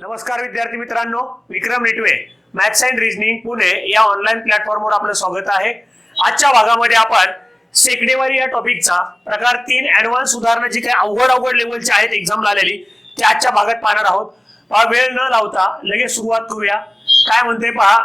नमस्कार विद्यार्थी मित्रांनो Vikram Retwe maths and reasoning Pune या ऑनलाईन प्लॅटफॉर्मवर आपलं स्वागत आहे. आजच्या भागामध्ये आपण सेकडेवारी या टॉपिकचा प्रकार तीन ऍडव्हान्स उदाहरणं जी काही अवघड अवघड लेवलची आहेत एक्झामला आलेली ते आजच्या भागात पाहणार आहोत. पहा वेळ न लावता लगेच सुरुवात करूया. काय म्हणते पहा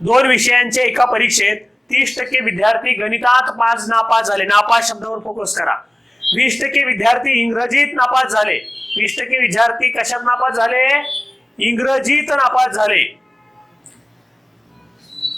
दोन विषयांचे एका परीक्षेत तीस टक्के विद्यार्थी गणितात पाच नापास झाले. नापास शब्दावर फोकस करा. वीस टक्के विद्यार्थी इंग्रजीत नापास झाले. वीस टक्के विद्यार्थी कशात नापास झाले? इंग्रजीत नापास झाले.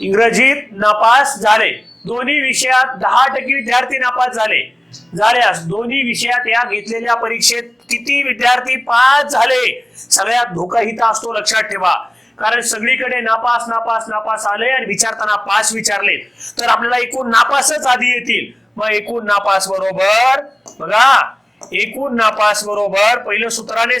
इंग्रजीत नापास झाले. दोन्ही विषयात दहा टक्के विद्यार्थी नापास झाले. झाल्यास दोन्ही विषयात या घेतलेल्या परीक्षेत किती विद्यार्थी पास झाले? सगळ्यात धोका हिता असतो लक्षात ठेवा. कारण सगळीकडे नापास नापास नापास आले आणि विचारताना पास विचारले. तर आपल्याला एकूण नापासच आधी येतील. मग एकूण नापास बरोबर बघा. एकूण नापास बरोबर. पहिलं सूत्राने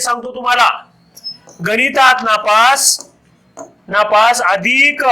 सांगतो तुम्हाला. गणितात नापास नापास अधिक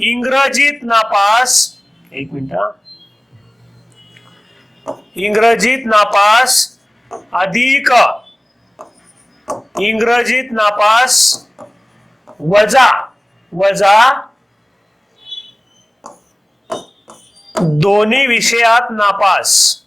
इंग्रजीत नापास एक मिनिट इंग्रजीत नापास अधिक इंग्रजीत नापास वजा वजा दोन्ही विषयात नापास.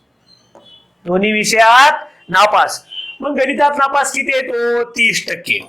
दोन्ही विषयात नापास. मग गणितात नापास किती येतो? तीस टक्के.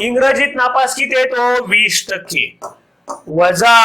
इंग्रजीत नापास किती येतो? वीस टक्के. वजा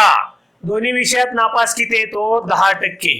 दोन्ही विषयात नापास किती येतो? दहा टक्के.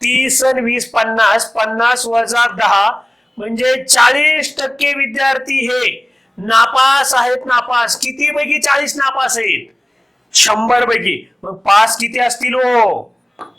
तीस आणि वीस पन्नास पन्नास वजा दहा म्हणजे चाळीस टक्के विद्यार्थी हे नापास आहेत नापास. किती पैकी चाळीस नापास आहेत? शंभर पैकी मग पास किती असतील हो?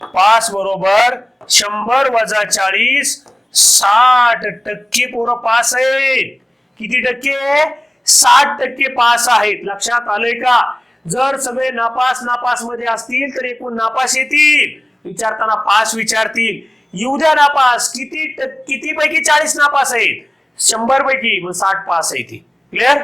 पास बरोबर शंभर वजा चाळीस साठ टक्के पोरं पास आहेत. किती टक्के? साठ टक्के पास आहेत. लक्षात आलंय का? जर सगळे नापास नापासमध्ये असतील तर एकूण नापास येतील. विचारताना पास विचारतील. येऊ द्या नापास. किती किती पैकी चाळीस नापास आहेत? शंभर पैकी मग साठ पास आहे ती. क्लिअर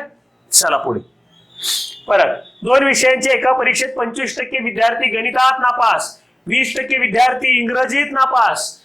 चला पुढे. परत. दोन विषयांचे एका परीक्षेत पंचवीस टक्के विद्यार्थी गणितात नापास. वीस टक्के विद्यार्थी इंग्रजीत नापास.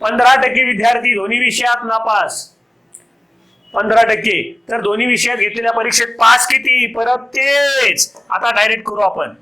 पंधरा टक्के विद्यार्थी दोन्ही विषयात नापास. पंधरा टक्के. तर दोन्ही विषयात घेतलेल्या परीक्षेत पास किती? परत तेच. आता डायरेक्ट करू आपण.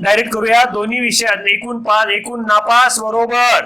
डायरेक्ट करूया. दोन्ही विषयात एकूण पास एकूण नापास बरोबर.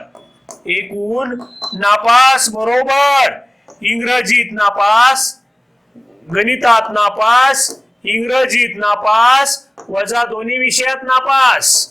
एकूण नापास बरोबर. इंग्रजीत नापास गणितात नापास इंग्रजीत नापास वजा दोन्ही विषयात नापास.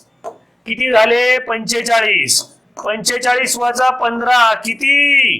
किती झाले? पंचेचाळीस. पंचेचाळीस वजा पंधरा किती?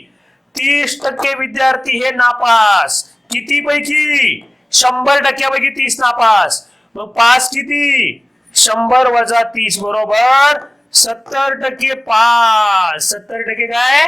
तीस टक्के विद्यार्थी हे नापास. किती पैकी शंभर टक्क्यापैकी तीस नापास. मग पास किती? शंभर वजा तीस बरोबर सत्तर टक्के पास. सत्तर टक्के काय?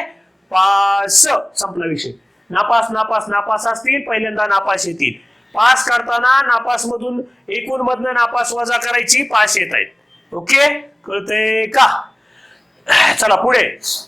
पास. संपला विषय. नापास नापास नापास असतील पहिल्यांदा नापास येतील. पास करताना नापास मधून एकूण मधनं नापास वजा करायची पास येत आहेत. ओके? कळतंय का? चला पुढे.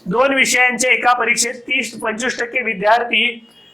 दोन विषयांचे एका परीक्षेत तीस पंचवीस टक्के विद्यार्थी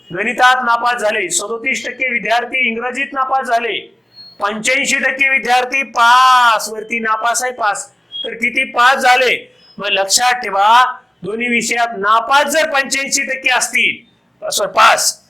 गणितात नापास झाले. सदोतीस टक्के विद्यार्थी इंग्रजीत नापास झाले. पंच्याऐंशी टक्के विद्यार्थी पास. वरती नापास आहे पास. तर किती पास झाले? मग लक्षात ठेवा दोन्ही विषयात नापास जर पंच्याऐंशी टक्के असतील पास.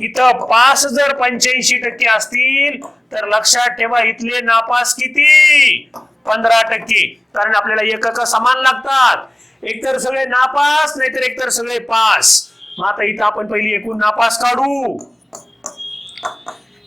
इथं पास जर पंच्याऐंशी टक्के असतील तर लक्षात ठेवा इथले नापास किती? पंधरा टक्के. कारण आपल्याला एकक समान लागतात. एकतर सगळे नापास नाहीतर एकतर सगळे पास. मग आता इथं आपण पहिली एकूण नापास काढू.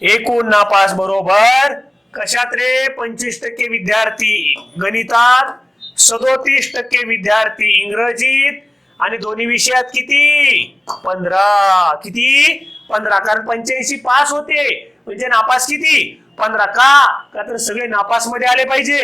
एकूण नापास बरोबर कशात रे? पंचवीस टक्के विद्यार्थी. गणितात सदोतीस टक्के विद्यार्थी इंग्रजीत. आणि दोन्ही विषयात किती? पंधरा. किती? पंधरा कारण पंच्याऐंशी पास होते. म्हणजे नापास किती? पंधरा. का? का तर सगळे नापासमध्ये आले पाहिजे.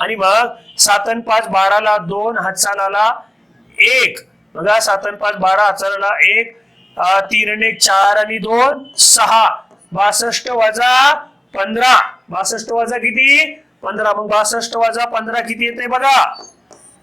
आणि मग सातन पाच बाराला दोन हातचालाला एक. बघा सातन पाच बारा हातचालाला एक. तीन आणि चार आणि दोन सहा. बासष्ट वजा पंधरा. बासष्ट वजा किती? पंधरा. मग बासष्ट वजा पंधरा किती येते बघा?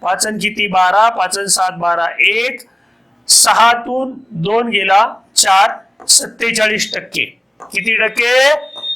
पाचन किती? बारा. पाचन सात बारा एक. सहातून दोन गेला चार. सत्तेचाळीस टक्के. किती टक्के?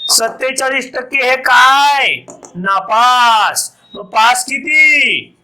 सत्तेचाळीस टक्के हे काय? नापास. मग पास किती?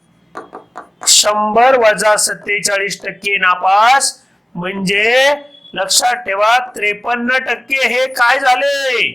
शंभर वजा सत्तेचाळीस टक्के नापास. म्हणजे लक्षात ठेवा त्रेपन्न टक्के हे काय झाले?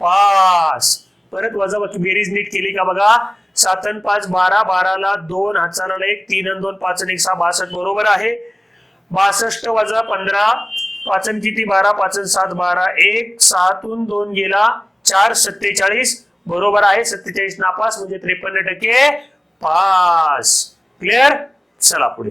पास. परत वजा बेरीज नीट केली का बघा? सात पाच बारा बाराला दोन हाताला एक तीन अन दोन पाच एक सहा बासष्ट बरोबर आहे. बासष्ट वजा पंधरा पाचन किती बारा पाचन सात बारा एक सहातून दोन गेला चार सत्तेचाळीस. बरोबर आहे सत्तेचाळीस नापास म्हणजे त्रेपन्न टक्के पास. क्लिअर चला पुढे.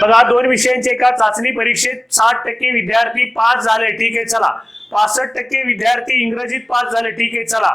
बघा दोन विषयांचे एका चाचणी परीक्षेत साठ टक्के विद्यार्थी पास झाले ठीक आहे चला. पासष्ट टक्के विद्यार्थी इंग्रजीत पास झाले ठीक आहे चला.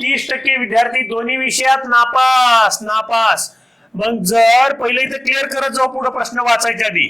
तीस टक्के विद्यार्थी दोन्ही विषयात नापास नापास. मग जर पहिले इथं क्लिअर करत जाऊ पुढे प्रश्न वाचायच्या आधी.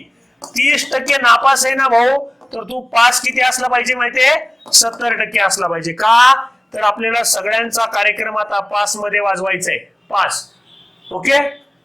तीस टक्के नापास आहे ना भाऊ? तर तू पास किती असला पाहिजे माहितीये सत्तर टक्के असला पाहिजे. का? तर आपल्याला सगळ्यांचा कार्यक्रम आता पासमध्ये वाजवायचा आहे. पास. ओके?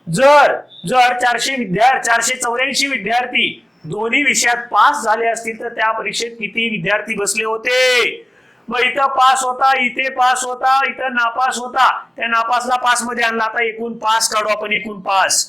जर जर चारशे विद्यार्थी चारशे चौऱ्याऐंशी विद्यार्थी दोन्ही विषयात पास झाले असतील तर त्या परीक्षेत किती विद्यार्थी बसले होते. मग इथं पास होता इथे पास होता इथं नापास होता. त्या नापासला पासमध्ये आणला. आता एकूण पास काढू आपण एकूण पास.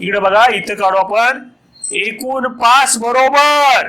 इकडे बघा इथं काढू आपण. एकूण पास बरोबर.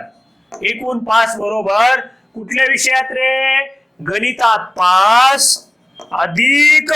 एकूण पास बरोबर. कुठल्या विषयात रे? गणितात पास अधिक.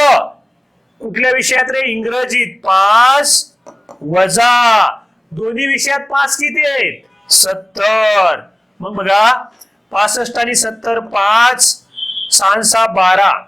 कुठल्या विषयात रे? इंग्रजीत पास वजा. दोन्ही विषयात पास किती आहेत? सत्तर. मग बघा पासष्ट आणि सत्तर पाच सहासा सहा बारा.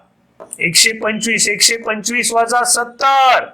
एकशे पंचवीस. एकशे पंचवीस वजा सत्तर.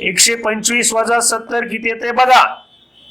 एकशे पंचवीस वजा सत्तर किती येते बघा.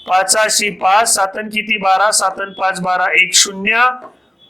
पाचाशी पाच सातन किती बारा सातन पाच बारा एक शून्य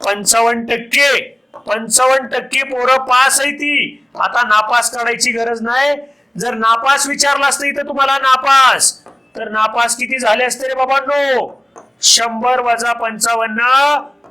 पंचावन्न टक्के. पंचावन्न टक्के पोरं पास आहे ती. आता नापास काढायची गरज नाही. जर नापास विचारला असतं इथं तुम्हाला नापास. तर नापास किती झाले असते रे बाबा नो शंभर वजा पंचावन्न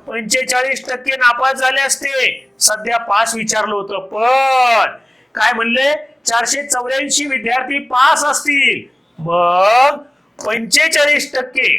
पंचेचाळीस टक्के नापास झाले असते. सध्या पास विचारलं होतं पण काय म्हणले? चारशे चौऱ्याऐंशी विद्यार्थी पास असतील. मग पंचेचाळीस टक्के.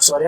सॉरी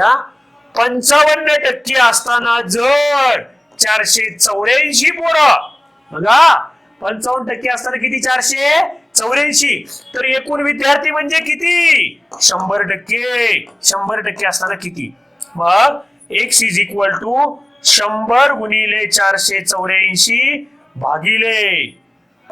पंचावन्न टक्के असताना जर चारशे चौऱ्याऐंशी पोरं. बघा पंचावन्न टक्के असताना किती चारशे? चौऱ्याऐंशी. तर एकूण विद्यार्थी म्हणजे किती? शंभर टक्के. शंभर टक्के असताना किती? मग एक्स इज इक्वल टू शंभर गुणिले चारशे चौऱ्याऐंशी भागिले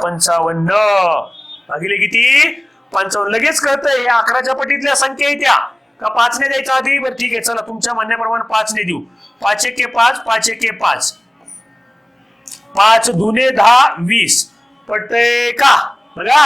पंचावन्न. भागिले किती? पंचावन्न. लगेच कळतंय या अकराच्या पटीतल्या संख्या येत्या का पाचने द्यायच्या आधी? बरं ठीक आहे चला तुमच्या म्हणण्याप्रमाणे पाचने देऊ. पाच एके पाच पाच एके पाच. पाच दुने दहा वीस. पटतय का? बघा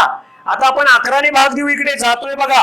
आता आपण अकराने भाग देऊ इकडे जातोय बघा.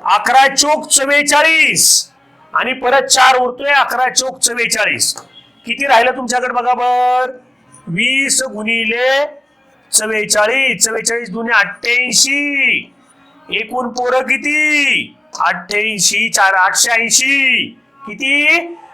अकरा चोक चव्वेचाळीस. आणि परत चार उरतोय अकरा चोक चव्वेचाळीस. किती राहिलं तुमच्याकडे बघा बर? वीस गुणिले चव्वेचाळीस चव्वेचाळीस दुने अठ्ठ्याऐंशी. एकूण पोरं किती? अठ्ठ्याऐंशी चार आठशे ऐंशी किती?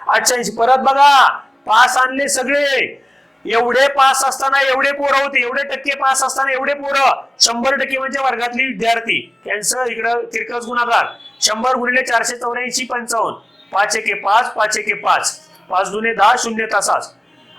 अठ्ठ्याऐंशी परत बघा पास आणले सगळे. एवढे पास असताना एवढे पोरं होते एवढे टक्के पास असताना एवढे पोरं. शंभर टक्के म्हणजे वर्गातली विद्यार्थी. त्यांचं इकडं तिरकस गुणाकार. शंभर गुणिले चारशे चौऱ्याऐंशी पंचावन्न. पाच एके पाच पाच एके पाच. पाच दुने दहा शून्य तासास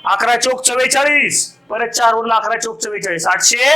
अकरा चौक चव्वेचाळीस. परत चार वरून अकरा चौक चव्वेचाळीस आठशे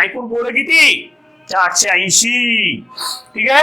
ऐकून पोरं किती? आठशे ऐंशी. ठीक आहे?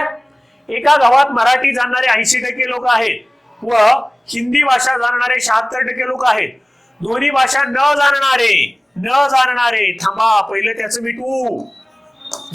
एका गावात मराठी जाणणारे ऐंशी टक्के लोक आहेत व हिंदी भाषा जाणणारे शहात्तर टक्के लोक आहेत. दोन्ही भाषा न जाणणारे न जाणणारे थांबा पहिलं त्याचं मिटू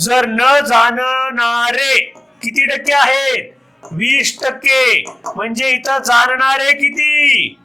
जर न जाणणारे किती टक्के आहेत? वीस टक्के. म्हणजे इथं जाणणारे किती?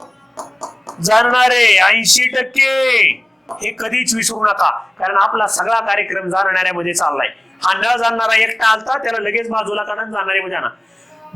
जाणणारे ऐंशी टक्के. हे कधीच विसरू नका. कारण आपला सगळा कार्यक्रम जाणणाऱ्यामध्ये चाललाय. हा न जाणणारा एकटा आलता त्याला लगेच बाजूला काढून जाणारे म्हणजे मध्ये आणा.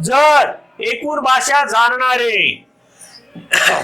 जर एकूण भाषा जाणणारे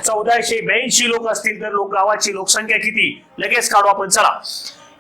चौदाशे ब्याऐंशी लोक असतील तर लोक गावाची लोकसंख्या किती? लगेच काढू आपण. चला.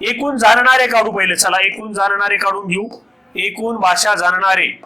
एकूण जाणणारे काढू पहिले. चला एकूण जाणणारे काढून घेऊ. एकूण भाषा जाणणारे.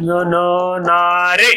जाणणारे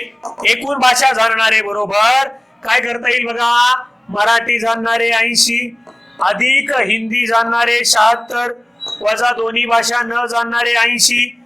एकूण भाषा जाणणारे बरोबर? काय करता येईल बघा? मराठी जाणणारे ऐंशी अधिक हिंदी जाणणारे शहात्तर वजा दोन्ही भाषा न जाणणारे ऐंशी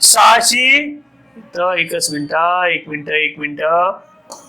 सहाशे तर एकच मिनिट एक मिनिट एक मिनिट.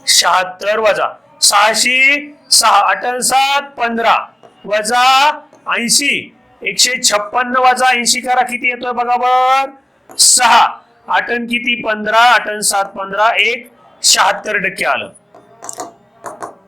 शहात्तर वजा. सहाशे सहा अठ्ठ्याण्णव पंधरा वजा ऐंशी. एकशे छप्पन्न वजा ऐंशी करा किती येतोय बघा बर सहा. आठन किती? पंधरा आठन सात पंधरा एक शहात्तर टक्के आलं.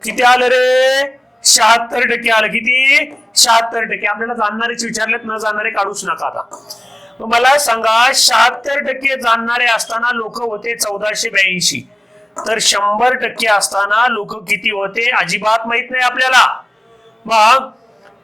किती आलं रे? शहात्तर टक्के आलं. किती? शहात्तर टक्के. आपल्याला जाणणारेच विचारलेत न जाणारे काढूच नका आता. मला सांगा शहात्तर टक्के जाणणारे असताना लोक होते चौदाशे ब्याऐंशी. तर शंभर टक्के असताना लोक किती होते? अजिबात माहीत नाही आपल्याला. मग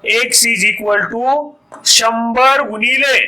एक्स इज इक्वल टू शंभर गुणिले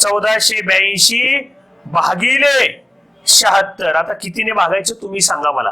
चौदाशे ब्याऐंशी भागिले शहात्तर. आता कितीने भागायचं तुम्ही सांगा मला.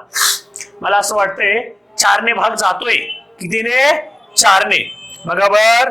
मला असं वाटतंय चारने भाग जातोय. कितीने? चारने. बघा बर.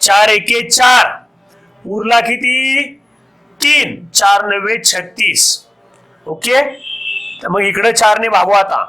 चार एके चार. उरला किती? तीन. चार नव्हे छत्तीस. ओके? तर मग इकडे चारने भागू आता.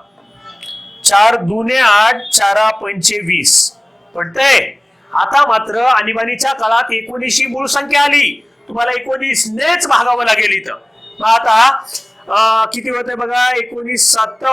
चार दुने आठ चारा पंचे वीस. पडतंय आता मात्र आणीबाणीच्या काळात एकोणीशी मूळ संख्या आली. तुम्हाला एकोणीस नेच भागावं लागेल इथं. मग आता किती होतंय बघा? एकोणीस सात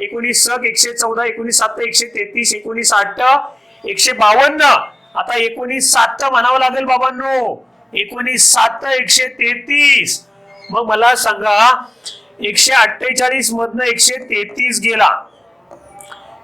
एकोणीस सक एकशे चौदा एकोणीस सात एकशे तेहतीस एकोणीस आठ एकशे बावन्न आता एकोणीस सात म्हणावं लागेल बाबांनो. एकोणीस सात एकशे तेहतीस मग मला सांगा एकशे अठ्ठेचाळीस मधनं एकशे तेहतीस गेला.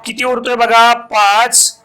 किती उरतोय बघा? पाच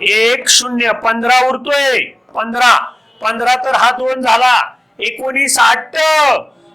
एक शून्य. पंधरा उरतोय. पंधरा. पंधरा तर हा दोन झाला. एकोणीस आठ.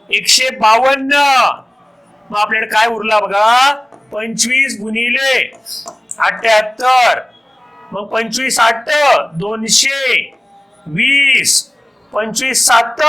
एकशे बावन्न. मग आपल्याकडे काय उरला बघा? पंचवीस गुणिले अठ्याहत्तर. मग पंचवीस आठ दोनशे वीस. पंचवीस सात.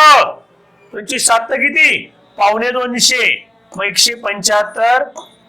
पंचवीस सात किती? पावणे दोनशे. मग एकशे पंच्याहत्तर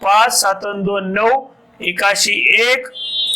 पाच सात दोन नऊ. एकाशी एक.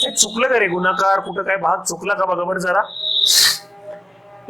हे चुकलं का रे गुणाकार? कुठं काय भाग चुकला का बघा बरं जरा.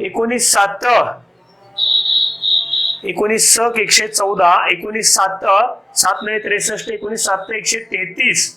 एकोणीस सात एकोणीस सक एकशे चौदा एकोणीस सात सात नव्हे त्रेसष्ट एकोणीस सात एकशे तेहतीस.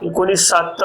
एकोणीस सात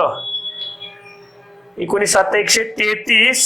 एकोणीस सात एकशे तेहतीस.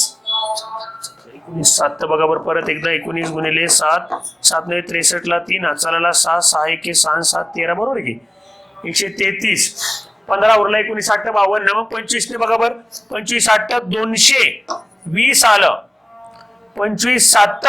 एकोणीस सात बघा बरं परत एकदा एकोणीस गुणिले सात सात नव्हे त्रेसष्ट ला तीन अचाला सहा सहा एके सहा सात तेरा बरोबर की? एकशे तेहतीस. पंधरा उरला एकोणीस आठ बावन्न मग पंचवीस ने बघा बरं पंचवीस आठ दोनशे वीस आलं. पंचवीस सात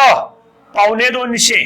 पावणे दोनशे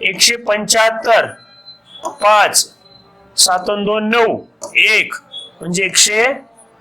एकशे पंच्याहत्तर पाच सात दोन नऊ एक म्हणजे एकशे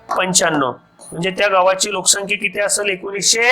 पंच्याण्णव. म्हणजे त्या गावाची लोकसंख्या किती असेल? एकोणीसशे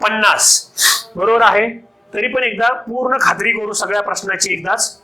पन्नास. बरोबर आहे? तरी पण एकदा पूर्ण खात्री करू सगळ्या प्रश्नाची एकदाच.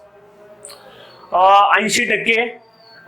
ऐंशी टक्के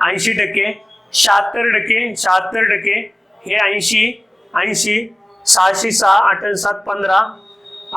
ऐंशी टक्के शहात्तर टक्के शहात्तर टक्के हे ऐंशी ऐंशी सहाशे सहा आठ सात पंधरा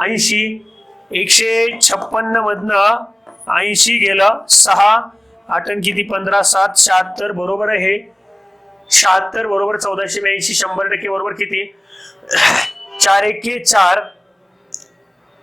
ऐंशी एकशे छप्पन्न मधनं ऐंशी गेलं सहा आठ किती पंधरा सात शहात्तर बरोबर आहे हे. शहात्तर बरोबर चौदाशे ब्याऐंशी शंभर टक्के बरोबर किती? चार एके चार.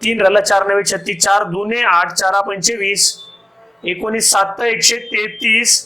तीन रला चार नव्हे छत्तीस चार दुने आठ चारा पंचवीस एकोणीस सात एकशे तेहतीस.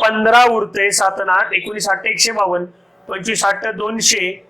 पंधरा उरते सात आठ. एकोणीस आठ एकशे बावन्न. पंचवीस आठ दोनशे.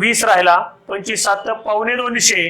वीस राहिला पंचवीस सात पावणे दोनशे.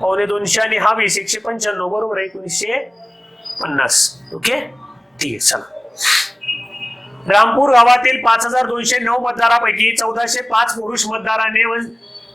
पावणे दोनशे आणि हा वीस एकशे पंच्याण्णव बरोबर एकोणीसशे पन्नास. ओके? ठीक आहे चला. रामपूर गावातील पाच हजार दोनशे नऊ मतदारापैकी चौदाशे पाच पुरुष मतदारांनी व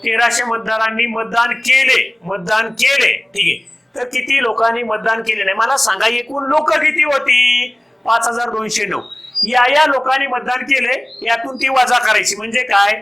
तेराशे मतदारांनी मतदान केले. मतदान केले. ठीक आहे. तर किती लोकांनी मतदान केले नाही? मला सांगा एकूण लोक किती होती? पाच हजार दोनशे नऊ. या या लोकांनी मतदान केले यातून ती वजा करायची. म्हणजे काय?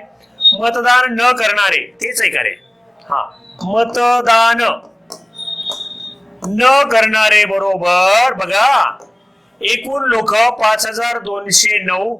मतदान न करणारे तेच आहे. का रे हा. मतदान न करणारे बरोबर बघा. एकूण लोक पाच हजार दोनशे नऊ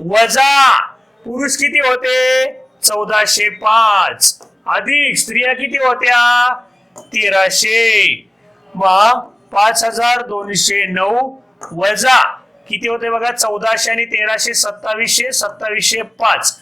वजा. पुरुष किती होते? चौदाशे पाच. अधिक स्त्रिया किती होत्या? तेराशे. मग पाच हजार दोनशे नऊ वजा किती होते बघा? चौदाशे आणि तेराशे सत्तावीसशे सत्तावीसशे पाच.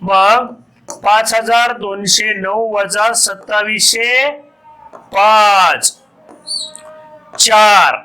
मग पाच हजार दोनशे नऊ वजा सत्तावीसशे पाच. चार.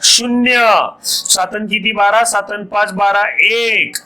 शून्य. सातन किती? बारा. सातन पाच बारा एक.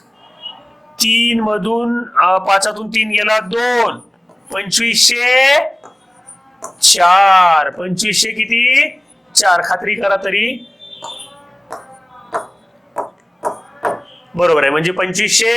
तीन मधून पाचातून तीन गेला दोन. पंचवीसशे चार. पंचवीसशे किती? चार. खात्री करा तरी. बरोबर आहे. म्हणजे पंचवीसशे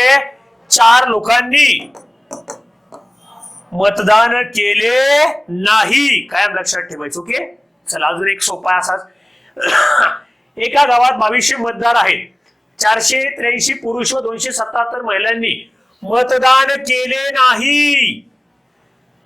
चार लोकांनी मतदान केले नाही. कायम लक्षात ठेवायचं ओके? चला अजून एक सोपा असा असाच. एका गावात बावीसशे मतदार आहेत. चारशे त्र्याऐंशी पुरुष व दोनशे सत्याहत्तर महिलांनी मतदान केले नाही.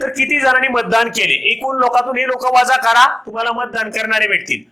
तर किती जणांनी मतदान केले? एकूण लोकातून हे लोक वजा करा. तुम्हाला मतदान करणारे भेटतील.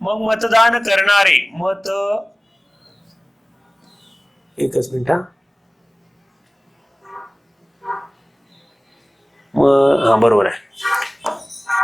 मग मतदान करणारे मत एकच मिनिट हा हा बरोबर आहे.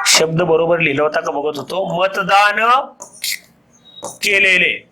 शब्द बरोबर लिहिला होता का बघत होतो? मतदान केलेले.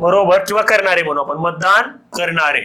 बरोबर किंवा करणारे म्हणू आपण. मतदान करणारे.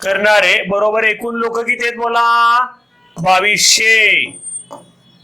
करणारे बरोबर एकूण लोक किती आहेत बोला? बावीसशे.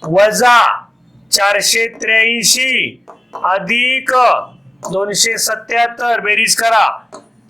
वजा चारशे त्र्याऐंशी. अधिक दोनशे सत्याहत्तर. बेरीज करा.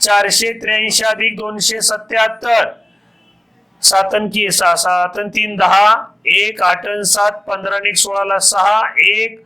चारशे त्र्याऐंशी अधिक दोनशे सत्याहत्तर. सातन की सहा सातन तीन दहा एक आठन सात पंधरा आणि एक सोळाला सहा एक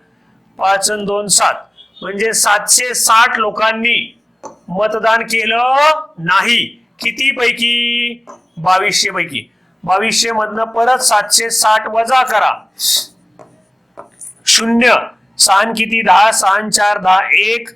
पाच दोन सात. म्हणजे सातशे साठ लोकांनी मतदान केलं नाही. किती पैकी बावीसशे पैकी. बावीसशे मधनं परत सातशे साठ वजा करा. शून्य. सहान किती? दहा. सहान चार दहा एक.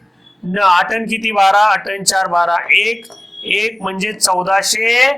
न आठन किती? बारा. आठन चार बारा एक. एक म्हणजे चौदाशे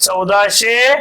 चौदाशे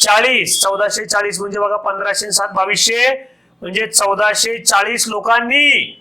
चाळीस. चौदाशे चाळीस म्हणजे बघा पंधराशे सात बावीसशे. म्हणजे चौदाशे चाळीस लोकांनी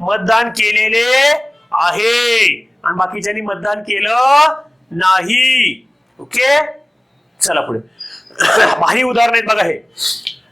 मतदान केलेले आहे. आणि बाकीच्यांनी मतदान केलं नाही. ओके? चला पुढे. भारी उदाहरण आहेत बघा हे.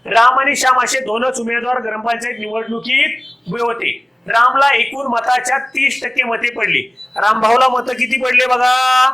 राम आणि श्याम असे दोनच उमेदवार ग्रामपंचायत निवडणुकीत उभे होते. रामला एकूण मताच्या तीस टक्के मते पडली. रामभाऊला मतं किती पडले बघा?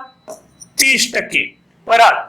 तीस टक्के. परत.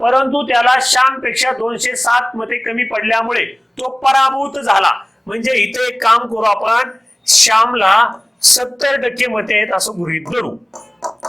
परंतु त्याला श्यामपेक्षा दोनशे सात मते कमी पडल्यामुळे तो पराभूत झाला. म्हणजे इथे एक काम करू आपण. श्यामला सत्तर टक्के मते आहेत असं गृहित धरू.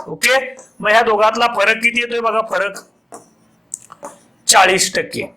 ओके? मग ह्या दोघातला फरक किती येतोय बघा फरक? चाळीस टक्के.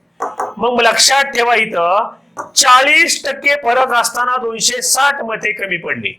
मग लक्षात ठेवा इथं चाळीस टक्के फरक असताना दोनशे साठ मते कमी पडली.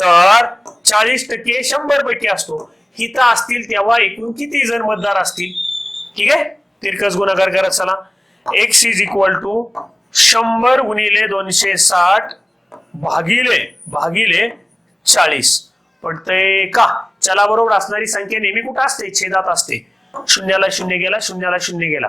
तर चाळीस टक्के शंभर पैकी असतो. हिथं असतील तेव्हा एकूण किती जण मतदार असतील? ठीक आहे? तिरकस गुणाकार करत चला. एक्स इज इक्वल टू शंभर गुणिले दोनशे साठ भागिले भागिले चाळीस. पडतंय का? चला बरोबर असणारी संख्या नेहमी कुठं असते? छेदात असते. शून्याला शून्य गेला शून्याला शून्य गेला.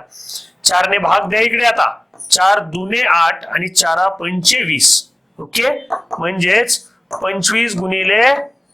चारने भाग द्या इकडे आता. चार दुने आठ आणि चारा पंचवीस. ओके? म्हणजेच पंचवीस गुणिले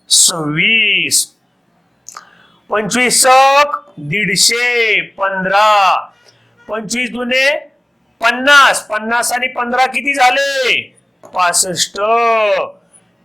सव्वीस. पंचवीस सक दीडशे पंधरा. पंचवीस दुने पन्नास. पन्नास आणि पंधरा किती झाले? पासष्ट.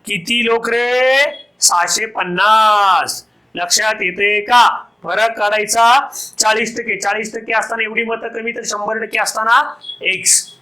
किती लोक रे? सहाशे पन्नास. लक्षात येते का? फरक काढायचा चाळीस टक्के. चाळीस टक्के असताना एवढी मतं कमी तर शंभर टक्के असताना एक्स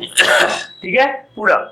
ठीक आहे? पुढं.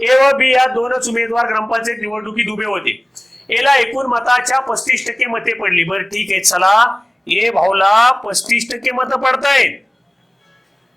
ए व बी या दोनच उमेदवार ग्रामपंचायत निवडणुकीत उभे होते. एला एकूण मताच्या पस्तीस टक्के मते पडली. बरं ठीक आहे चला. ए भाऊला पस्तीस टक्के मतं पडतायत.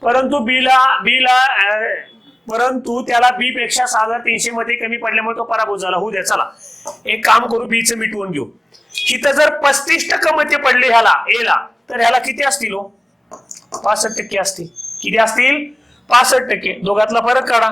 परंतु बीला बीला परंतु त्याला बी पेक्षा सहा हजार तीनशे मध्ये कमी पडल्यामुळे तो पराभूत झाला. होऊ द्या चला. एक काम करू बीच मिटवून घेऊ. इथं जर पस्तीस टक्के मते पडले ह्याला एला तर ह्याला किती असतील हो? पासष्ट टक्के असतील. किती असतील? पासष्ट टक्के. दोघातला फरक काढा.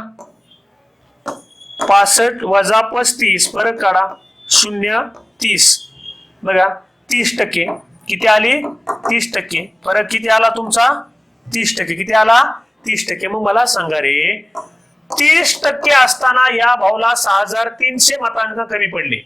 पासष्ट वजा पस्तीस फरक काढा. शून्य तीस. बघा तीस टक्के. किती आली? तीस टक्के. फरक किती आला तुमचा? तीस टक्के. किती आला? तीस टक्के. मग मला सांगा रे. तीस टक्के असताना या भाऊला सहा हजार तीनशे मतांक कमी पडले.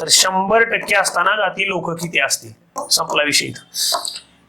तर शंभर टक्के असताना जाती लोक किती असतील? संपला विषय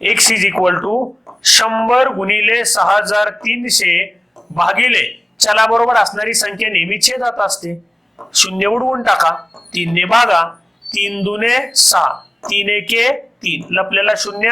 एक्स इज इक्वल टू शंभर गुणिले सहा हजार तीनशे भागिले. चला बरोबर असणारी संख्या नेहमी छेदात असते. शून्य उडवून टाका. तीनने भागा. तीन दुने सहा. तीन एके तीन. लपलेला शून्य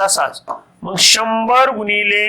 तसाच. मग शंभर गुणिले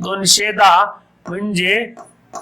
दोनशे दहा म्हणजे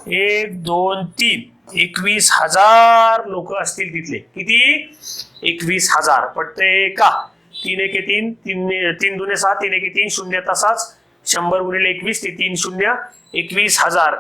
एक दोन तीन. एकवीस हजार लोक असतील तिथले. किती? एकवीस हजार. पटते का? तीन एके तीन. तीन तीन दुने सहा तीन एके तीन. शून्य तसाच. शंभर गुणिले एकवीस ते तीन शून्य. एकवीस हजार.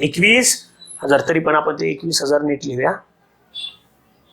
एकवीस हजार तरी पण आपण ते एकवीस हजार नीट लिहूया.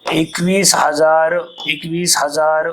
एकवीस हजार एकवीस हजार.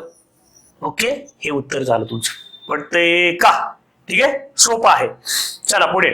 ओके हे उत्तर झालं तुमचं. पडतंय का? ठीक आहे? सोपं आहे. चला पुढे.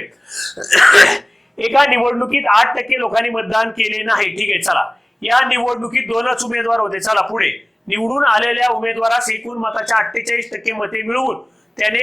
एका निवडणुकीत आठ टक्के लोकांनी मतदान केले नाही. ठीक आहे चला. या निवडणुकीत दोनच उमेदवार होते. चला पुढे. निवडून आलेल्या उमेदवारास एकूण मताच्या अठ्ठेचाळीस टक्के मते मिळवून त्याने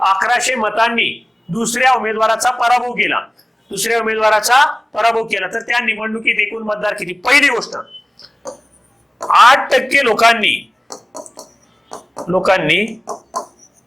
अकराशे मतांनी दुसऱ्या उमेदवाराचा पराभव केला. दुसऱ्या उमेदवाराचा पराभव केला तर त्या निवडणुकीत एकूण मतदार किती? पहिली गोष्ट आठ टक्के लोकांनी लोकांनी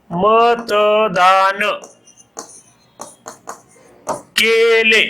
मतदान केले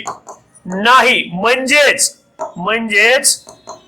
नाही. म्हणजेच म्हणजेच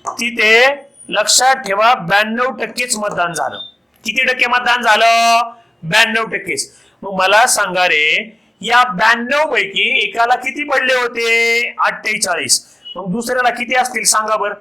तिथे लक्षात ठेवा ब्याण्णव टक्केच मतदान झालं. किती टक्के मतदान झालं? ब्याण्णव टक्केच. मग मला सांगा रे या ब्याण्णव पैकी एकाला किती पडले होते? अठ्ठेचाळीस. मग दुसऱ्याला किती असतील? सांगा बर.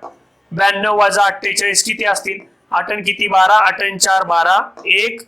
ब्याण्णव वाजा अठ्ठेचाळीस किती असतील? आठन किती? बारा. आठन चार बारा. एक.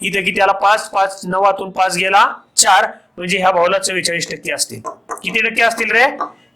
इथे किती आला? पाच. पाच. नवातून पाच गेला. चार. म्हणजे ह्या भावाला चव्वेचाळीस टक्के असतील. किती टक्के असतील रे?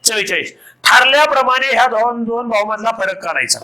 चव्वेचाळीस. ठरल्याप्रमाणे ह्या दोन दोन भाऊमधला फरक काढायचा.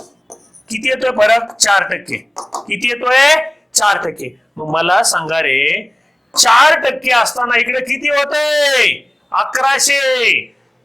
किती येतोय फरक? चार टक्के. किती येतोय? चार टक्के. मग मला सांगा रे चार टक्के असताना इकडे किती होते? अकराशे.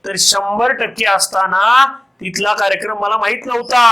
तर शंभर टक्के असताना तिथला कार्यक्रम मला माहीत नव्हता.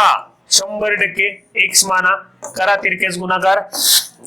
शंभर टक्के. एक्स माना. करा तिरकेस गुणाकार.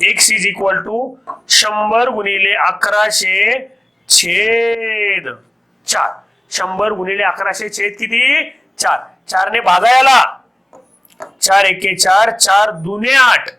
एक्स इज इक्वल टू शंभर गुणिले अकराशे छेद चार. शंभर गुणिले अकराशे छेद किती? चार. चारने भागा याला चार एके चार चार दुने आठ.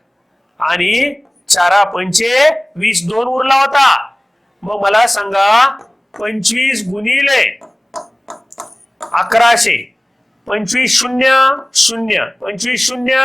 आणि चारा पंचे वीस दोन उरला होता. मग मला सांगा पंचवीस गुणिले अकराशे. पंचवीस शून्य शून्य. पंचवीस शून्य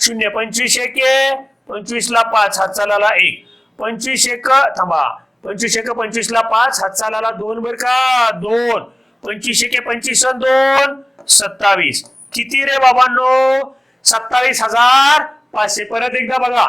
शून्य. पंचवीस एके पंचवीस ला पाच हात चालाला एक. पंचवीस एक थांबा. पंचवीस एक पंचवीस ला पाच हात चालाला दोन बर का? दोन. पंचवीस एके पंचवीस दोन सत्तावीस. किती रे बाबांनो? सत्तावीस हजार पाचशे. परत एकदा बघा.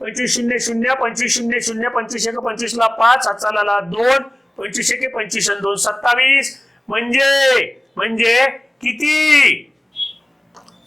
पंचवीस शून्य शून्य पंचवीस शून्य शून्य पंचवीस एक पंचवीस ला पाच हात चालाला दोन पंचवीस एक पंचवीस दोन सत्तावीस. म्हणजे म्हणजे किती?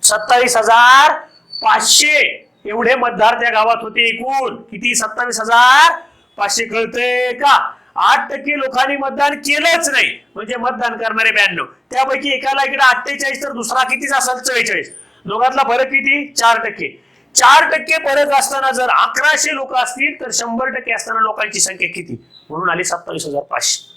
सत्तावीस हजार पाचशे. एवढे मतदार त्या गावात होते एकूण. किती? सत्तावीस हजार पाचशे कळतंय का? आठ टक्के लोकांनी मतदान केलंच नाही. म्हणजे मतदान करणारे ब्याण्णव. त्यापैकी एकाला इकडे अठ्ठेचाळीस तर दुसरा कितीच असेल? चव्वेचाळीस. दोघातला फरक किती? चार टक्के. चार टक्के परत असताना जर अकराशे लोक असतील तर शंभर टक्के असताना लोकांची संख्या किती? म्हणून आली सत्तावीस हजार पाचशे.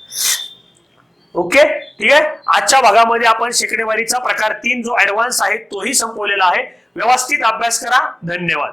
ओके? ठीक आहे आजच्या भागामध्ये आपण शेकडेवारीचा प्रकार तीन जो ऍडव्हान्स आहे तोही संपवलेला आहे. व्यवस्थित अभ्यास करा. धन्यवाद.